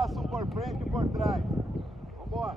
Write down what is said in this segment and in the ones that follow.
passam por frente e por trás. Vambora.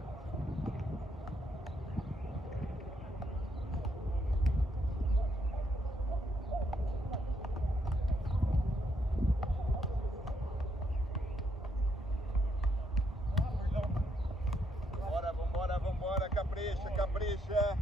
Vambora, vambora, vambora. Capricha, capricha.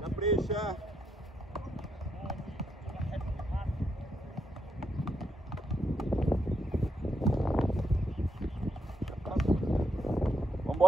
Capricha.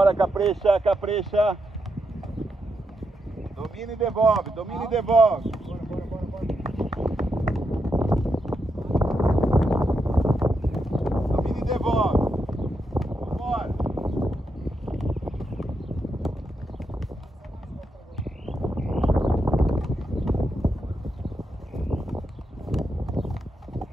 Bora, capricha, capricha. Domina e devolve, domina e devolve.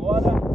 agora.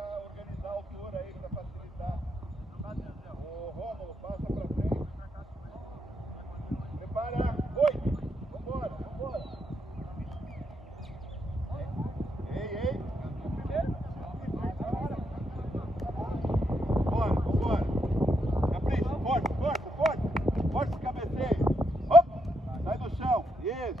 vezes.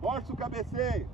Força o cabeceio.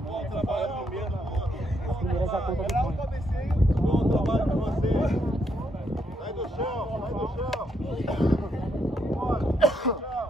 Bom trabalho primeiro. Bom trabalho pra você. Sai do chão, sai do chão. Bora, sai do chão.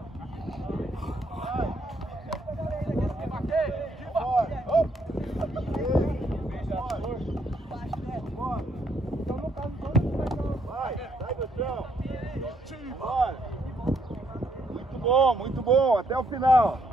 bom, muito bom, até o final.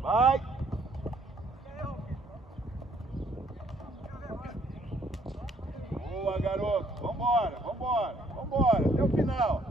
Vai. Boa, garoto. Vambora, vambora, vambora. Até o final.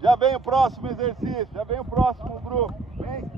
Já vem o próximo exercício, já vem o próximo grupo. Vem.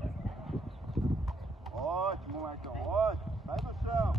Ótimo, Marcão, ótimo. Sai do chão.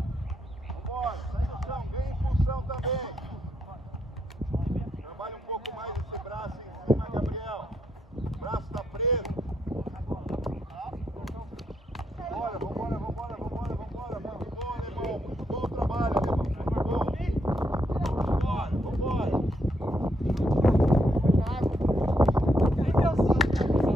Vambora, sai do chão. Vem em função também. Trabalha um pouco mais esse braço